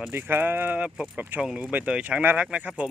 วัสดีครับพบกับช่องหนูใบเตยช้างน่ารักนะครับผม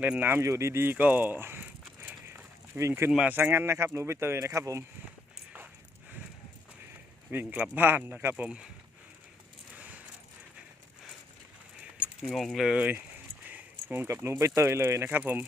เล่นน้ำอยู่ดีๆ ก็วิ่งขึ้นมาซะงั้นนะครับ หนูใบเตยนะครับผม วิ่งกลับบ้านนะครับผม งงเลย งงกับหนูใบเตยเลยนะครับผม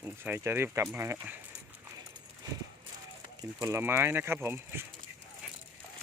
สงสัยจะรีบกลับมา กินผลไม้นะครับผม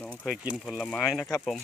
น้องเคยกินผลไม้นะครับผม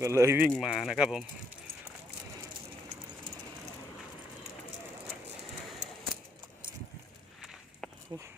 ก็เลยวิ่งมานะครับผม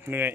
เหนื่อย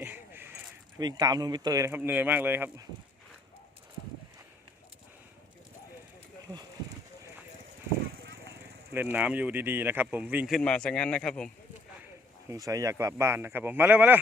วิ่งตามลุงพิเตยนะครับ เหนื่อยมากเลยครับเล่นน้ำอยู่ดีๆนะครับผมวิ่งขึ้นมาซะงั้นนะครับผม สงสัยอยากกลับบ้านนะครับผมมาเร็วมาเร็ว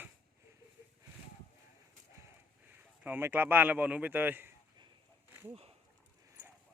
เอาไม่กลับบ้านแล้วบอกหนูไปเตย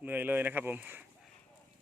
เหนื่อยเลยนะครับผม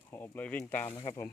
หอบเลยวิ่งตามนะครับผม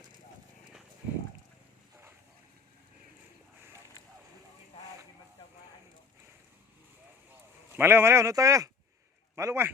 มาเร็วมาเร็วหนูเตยเร็วมาลูกมา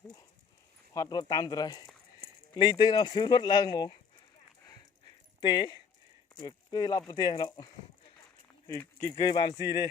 โอ้ฮอดรถตามตัวเลยลีตื้อเอาซื้อรถเลิงหมู เตะเกยรับประเทศเนาะกินเกยบานซีเด้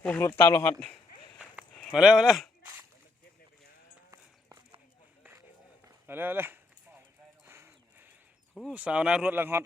โอ้รถตามเราหันมาแล้วมาแล้วมาแล้วมแล้วโอ้สาวน่ารหลังหอต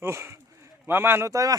โอ้มามาหนูเต้ยมา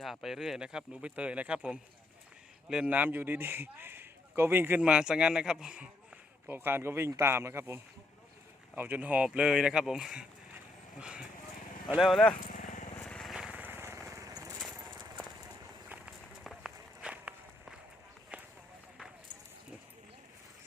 ญ้าไปเรื่อยนะครับหนูใบเตยนะครับ ผมเล่นน้ำอยู่ดีๆ ก็วิ่งขึ้นมาซะงั้นนะครับพอคานก็วิ่งตามนะครับ ผม เอาจนหอบเลยนะครับ ผมเอาเร็วเอาเร็ว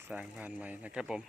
สร้างบ้านใหม่นะครับผม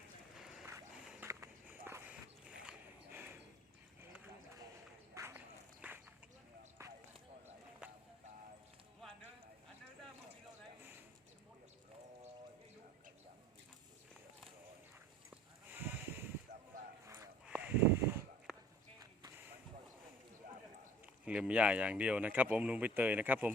เลียมหญ้าอย่างเดียวนะครับ ผมลุงไปเตยนะครับ ผม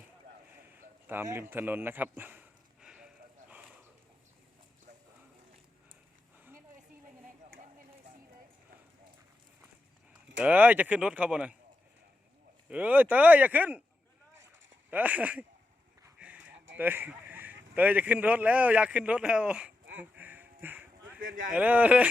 ตามริมถนนนะครับเตยจะขึ้นรถเขาบ่น่ะเอ้ยเตยอย่าขึ้นเตยเตยเตยจะขึ้นรถแล้ว อยากขึ้นรถแล้วมาเร็วเร็ว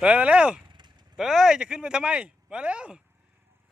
เตยมาเร็วเตยจะขึ้นไปทำไมมาเร็ว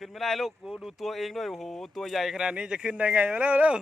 ขึ้นไม่ได้ลูกดูดูตัวเองด้วยโอ้โหตัวใหญ่ขนาดนี้จะขึ้นได้ไงมาเร็วเร็ว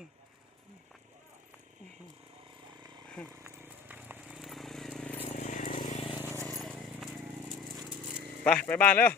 ไปไปบ้านเร็ว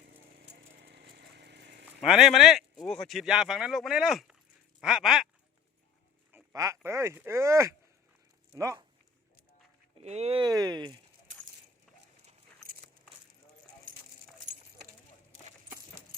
มานี่มานี่โอ้เขาฉีดยาฝั่งนั้นลูกมานี่เร็วปะปะปะเอ้ยเออเนาะเอ้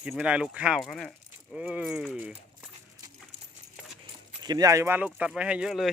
กินไม่ได้ลูกข้าวเขาเนี่ยเออกินยาอยู่บ้านลูกตัดไว้ให้เยอะเลย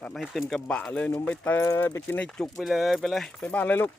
ตัดให้เต็มกระบะเลยหนุ่มใบเตยไปกินให้จุกไปเลยไปเลยไปบ้านเลยลูก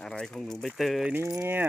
อะไรของหนูใบเตยเนี่ย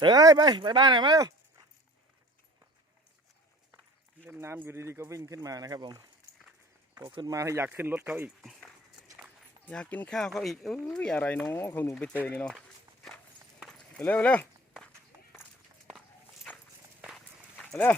เฮ้ยไป ไปบ้านหน่อยมาเร็ว เล่ นน้ำอยู่ดีๆก็วิ่งขึ้นมานะครับผมพอขึ้นมาถ้าอยากขึ้นรถเขาอีก อยากกินข้าวเขาอีกเอ้ยอะไรเนาะของหนูไปเตยนี่เนาะไปเร็วไปเร็วไปเร็ว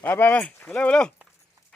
ไปไปไปเร็วเร็ว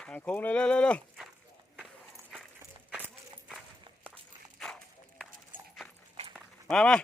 ทางโค้งเลยเร็วเร็วเร็ว มามา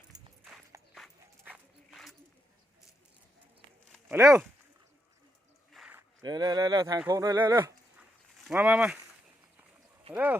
มาเร็วเร็วเร็วเร็วทางโค้งด้วยเร็วเร็วมามามามาเร็ว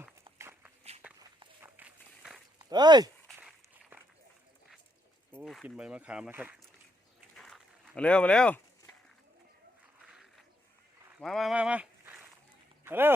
เฮ้ยโอ้กินใบมะขามนะครับ มาเร็วมาเร็วมามามามามาเร็ว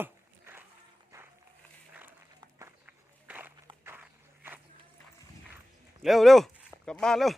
เร็วเร็วกลับบ้านเร็ว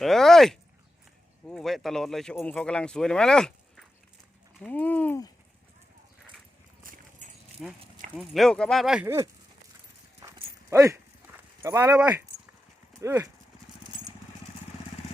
เฮ้ยอู้แวะตลอดเลยชอมเขากำลังสวยเลยมาเร็วเร็วกลับบ้านไปเออไปกลับบ้านเร็วไป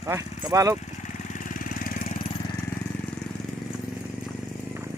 ไปกลับบ้านลูก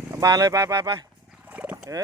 กลับบ้านเลยไปไปไปเอ๊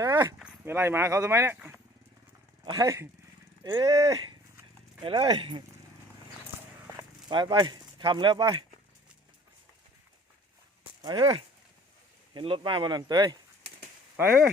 ไปไล่หมาเขาทำไมเนี่ยไปเอ๊ะไปเลย ไปไปทำแล้วไป ไปเฮ้ยเห็นรถมาบนนั้นเตยไปเฮ้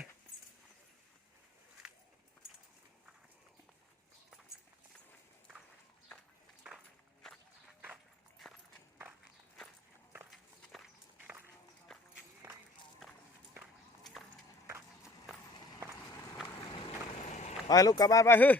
ยไปลูกกลับบ้านไปเฮ้ย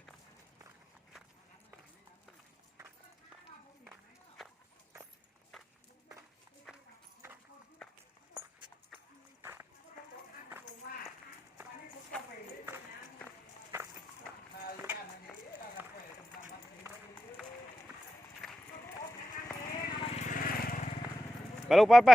ไปลูกไปไป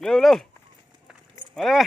เร็วเร็วมาเร็ว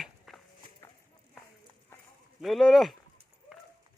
เร็วเร็วเร็ว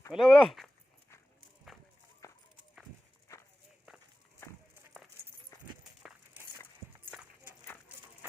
มาเร็วมาเร็ว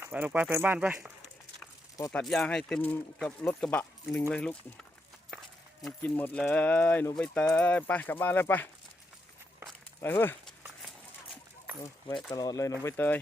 ไปลูกไปไปบ้านไป พอตัดหญ้าให้เต็มกับรถกระบะหนึ่งเลยลูกกินหมดเลย หนูใบเตยไปกลับบ้านเลยไปไปเพื่อแวะตลอดเลยหนูใบเตย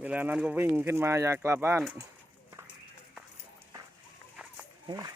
เวลานั้นก็วิ่งขึ้นมาอยากกลับบ้าน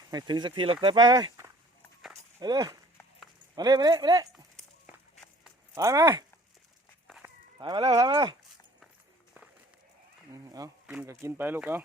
ไม่ถึงสักทีหรอกเตยไปเฮ้ยไปเลยมาเลยมาเลยมาเลยถ่ายมาถ่ายมาเร็วถ่ายมาเร็วเอากินก็กินไปลูกเอา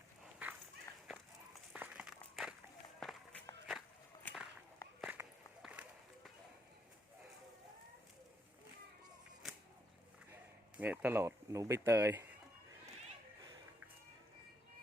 เวตลอดหนูใบเตย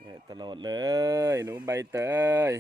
เวตลอดเลย หนูใบเตย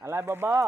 อะไรบ้าบ้า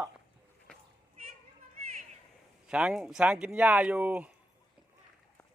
ช้างช้างกินหญ้าอยู่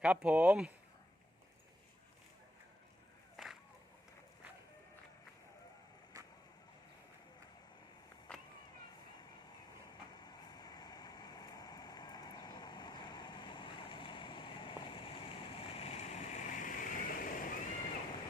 ครับผม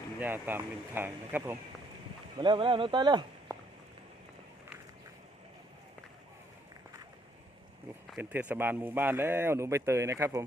กินหญ้าตามริมทางนะครับผม มาเร็วมาเร็วหนูเต้ยเร็ว เป็นเทศบาลหมู่บ้านแล้วหนูใบเตยนะครับ ผม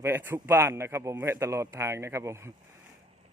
แวะทุกบ้านนะครับ ผมแวะตลอดทางนะครับ ผม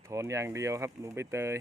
ถอนอย่างเดียวครับ หนูใบเตย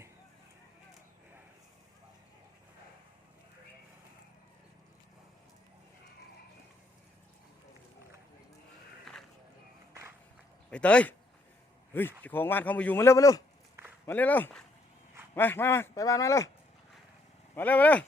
ใบเตยเฮ้ยเจ้าของบ้านเขามาอยู่มาเร็วมาเร็วมาเร็วเร็วมามามาไปบ้านมาเร็วมาเร็วมาเร็ว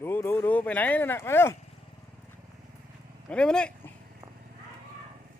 ดูดูดูไปไหนนั่นน่ะมาเร็ว มานี่มานี่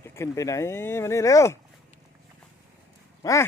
จะขึ้นไปไหนมานี่เร็ว มา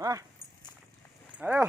มามาเร็ว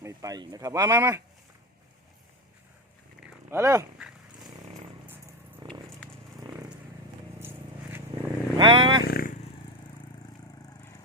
ไม่ไปนะครับ มามามามาเร็ว มามามา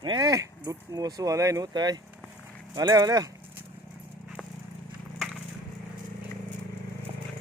เนี่ดุดมัวซัวเลยหนูเตยมาเร็วมาเร็ว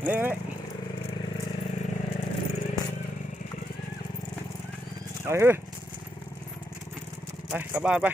นี่ไปเฮ้ยไปกลับบ้านไป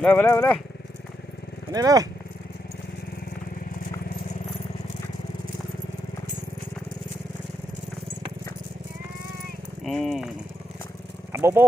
เร็วเร็วเร็วนนี้เร็ว อะโบโบ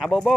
อะโบโบ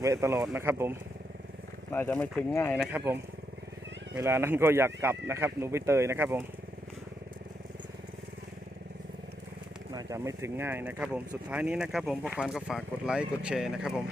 เวตลอดนะครับผม น่าจะไม่ถึงง่ายนะครับผม เวลานั้นก็อยากกลับนะครับ หนูใบเตยนะครับผม น่าจะไม่ถึงง่ายนะครับผม สุดท้ายนี้นะครับผมพ่อควานก็ฝากกดไลค์ กดแชร์นะครับผม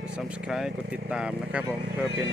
กด subscribe กดติดตามนะครับผม เพื่อเป็น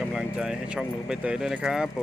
กำลังใจให้ช่องหนูใบเตยด้วยนะครับผ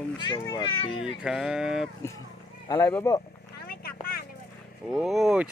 ม สวัสดีครับ อะไรบ๊ะโบช้างไม่กลับบ้านเลยวันนี้โอ้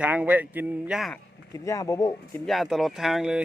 ช้างแวะกินหญ้ากินหญ้าโบโบกินหญ้าตลอดทางเลย